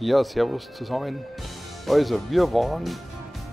Ja, servus zusammen. Also, wir waren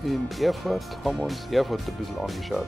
in Erfurt, haben uns Erfurt ein bisschen angeschaut.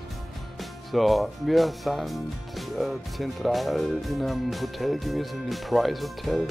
So, wir sind äh, zentral in einem Hotel gewesen, im Price Hotel.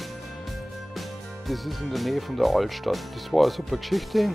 Das ist in der Nähe von der Altstadt. Das war eine super Geschichte.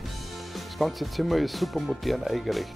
Das ganze Zimmer ist super modern eingerichtet.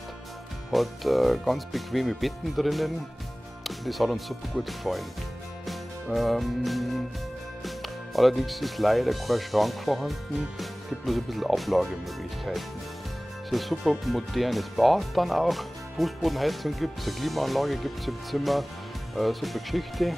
Hat äh, ganz bequeme Betten drinnen. Das hat uns super gut gefallen. Ähm, Allerdings ist leider kein Schrank vorhanden, es gibt bloß ein bisschen Ablagemöglichkeiten. So ein super modernes Bad dann auch, Fußbodenheizung gibt es, eine Klimaanlage gibt es im Zimmer, äh, super Geschichte.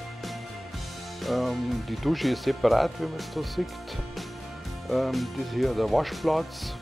Ähm, die Dusche ist separat, wie man es da sieht. Ähm, das hier der Waschplatz,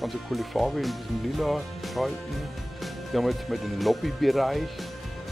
ganz eine coole Farbe in diesem Lila gehalten. Wir haben jetzt mal den Lobbybereich,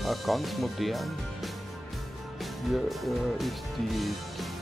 auch ganz modern. Hier äh, ist die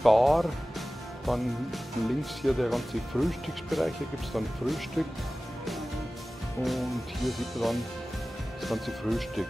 Bar, dann links hier der ganze Frühstücksbereich, hier gibt es dann Frühstück und hier sieht man dann das ganze Frühstück.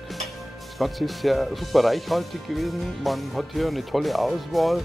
Das Ganze ist sehr super reichhaltig gewesen, man hat hier eine tolle Auswahl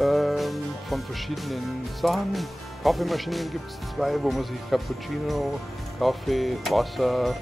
ähm, von verschiedenen Sachen. Kaffeemaschinen gibt es zwei, wo man sich Cappuccino, Kaffee, Wasser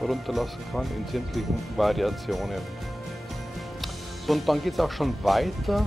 runterlassen kann in sämtlichen Variationen. So, und dann geht es auch schon weiter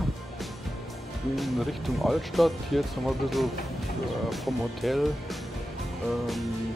in Richtung Altstadt. Hier jetzt nochmal ein bisschen äh, vom Hotel, ähm,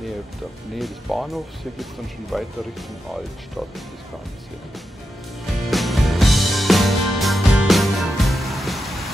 Nähe, Nähe des Bahnhofs. Hier geht es dann schon weiter Richtung Altstadt, das Ganze.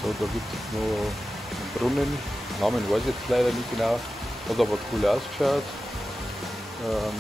So, da gibt es noch einen Brunnen. Namen weiß ich jetzt leider nicht genau. Hat aber cool ausgeschaut. Ähm,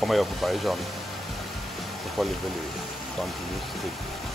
kann man ja vorbeischauen. Auf alle Fälle ganz lustig.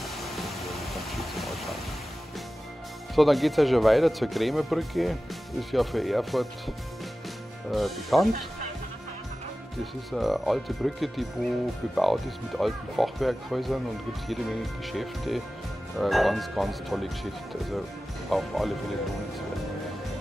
So, dann geht es ja schon weiter zur Krämerbrücke. Ist ja für Erfurt äh, bekannt. Das ist eine alte Brücke, die wo bebaut ist mit alten Fachwerkhäusern und gibt jede Menge Geschäfte. Äh, ganz, ganz tolle Geschichte. Also auf alle Fälle lohnenswert.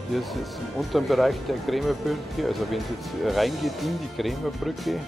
Hier ist es im unteren Bereich der Krämerbrücke, also wenn es jetzt reingeht in die Krämerbrücke,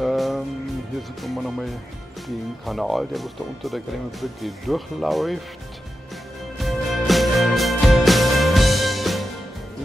ähm, hier sieht man nochmal den Kanal, der was da unter der Krämerbrücke durchläuft.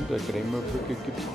Der Krämerbrücke gibt es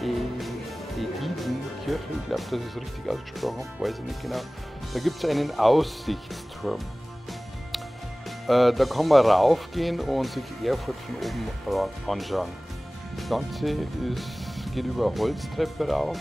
die Ägidenkirche, ich glaube, das ist richtig ausgesprochen, weiß ich nicht genau. Da gibt es einen Aussichtsturm. Äh, da kann man raufgehen und sich Erfurt von oben anschauen. Das Ganze ist, geht über Holztreppe rauf.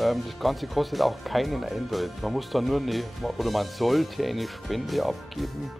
Ähm, das Ganze kostet auch keinen Eintritt. Man muss da nur eine, oder man sollte eine Spende abgeben.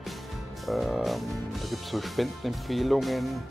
Ähm, da gibt es so Spendenempfehlungen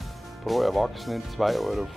pro Erwachsenen 2,50 Euro.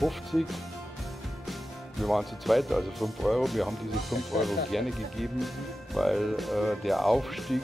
Wir waren zu zweit, also 5 Euro. Wir haben diese 5 Euro gerne gegeben, weil äh, der Aufstieg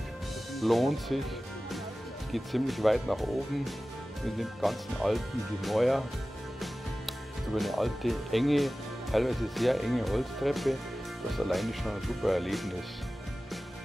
lohnt sich. Es geht ziemlich weit nach oben mit dem ganzen alten Gemäuer über eine alte, enge, teilweise sehr enge Holztreppe. Das alleine schon ein super Erlebnis.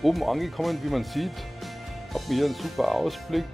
Oben angekommen, wie man sieht, hat man hier einen super Ausblick.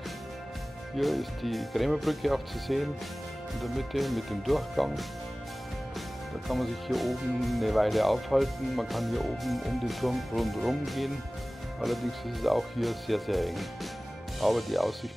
Hier ist die Krämerbrücke auch zu sehen in der Mitte mit dem Durchgang. Da kann man sich hier oben eine Weile aufhalten. Man kann hier oben um den Turm rundherum gehen. Allerdings ist es auch hier sehr, sehr eng. Aber die Aussicht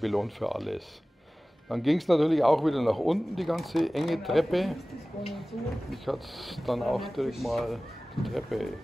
belohnt für alles. Dann ging es natürlich auch wieder nach unten, die ganze enge Treppe. Ich hatte dann auch direkt mal die Treppe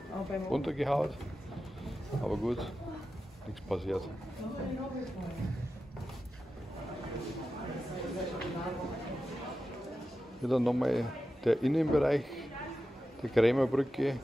runtergehaut. Aber gut, nichts passiert. Hier dann nochmal der Innenbereich der Krämerbrücke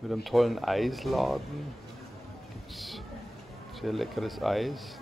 mit einem tollen Eisladen. Gibt's sehr leckeres Eis.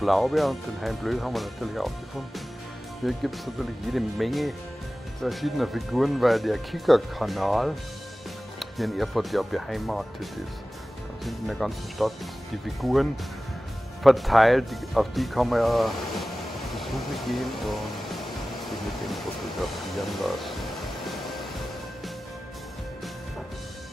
Blaubeer und den Hein haben wir natürlich auch gefunden. Hier gibt es natürlich jede Menge verschiedener Figuren, weil der Kicker-Kanal hier in Erfurt ja beheimatet ist. Da sind in der ganzen Stadt die Figuren verteilt, auf die kann man ja auf die Suche gehen und sich mit denen fotografieren lassen.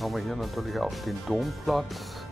Haben wir hier natürlich auch den Domplatz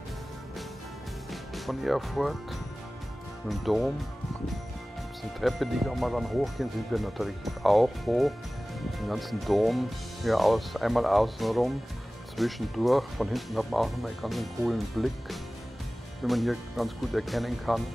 von Erfurt mit dem Dom. Das ist eine Treppe, die kann man dann hochgehen, sind wir natürlich auch hoch. Den ganzen Dom hier aus, einmal außenrum, zwischendurch. Von hinten hat man auch noch einen ganz coolen Blick, wie man hier ganz gut erkennen kann.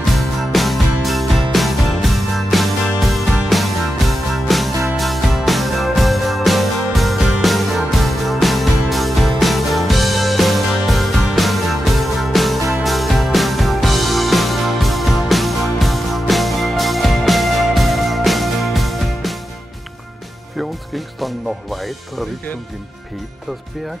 Ging es dann noch weiter Richtung den Petersberg.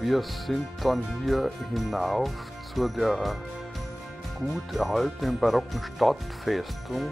Wir sind dann hier hinauf zu der gut erhaltenen barocken Stadtfestung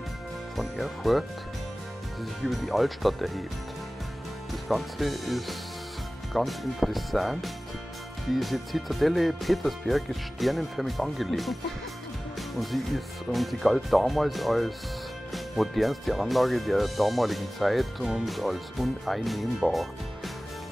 von Erfurt, die sich über die Altstadt erhebt. Das Ganze ist ganz interessant. Diese Zitadelle Petersberg ist sternenförmig angelegt und sie, ist, und sie galt damals als modernste Anlage der damaligen Zeit und als uneinnehmbar.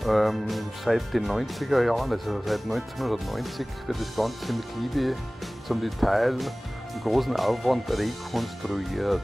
Ähm, seit den 90er Jahren, also seit 1990, wird das Ganze mit Liebe zum Detail und großen Aufwand rekonstruiert.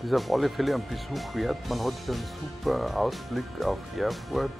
Das ist auf alle Fälle ein Besuch wert. Man hat hier einen super Ausblick auf Erfurt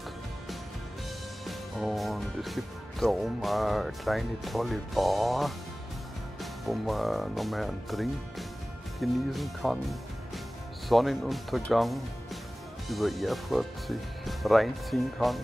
und es gibt da oben eine kleine tolle Bar wo man nochmal einen Drink genießen kann. Sonnenuntergang über Erfurt sich reinziehen kann.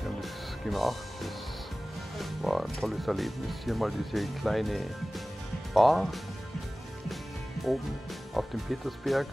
Wir haben das gemacht. Das war ein tolles Erlebnis. Hier mal diese kleine Bar oben auf dem Petersberg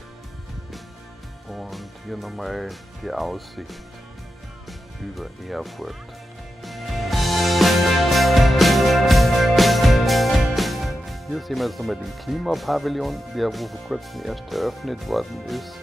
und hier nochmal die Aussicht über Erfurt. Hier sehen wir jetzt nochmal den Klimapavillon, der wo vor kurzem erst eröffnet worden ist.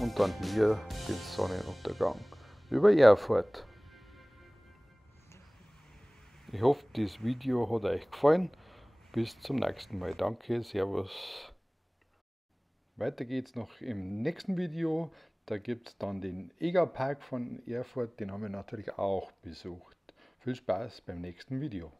Und dann hier den Sonnenuntergang über Erfurt. Ich hoffe, das Video hat euch gefallen. Bis zum nächsten Mal. Danke, Servus. Weiter geht's noch im nächsten Video. Da gibt es dann den Egerpark von Erfurt, den haben wir natürlich auch besucht. Viel Spaß beim nächsten Video.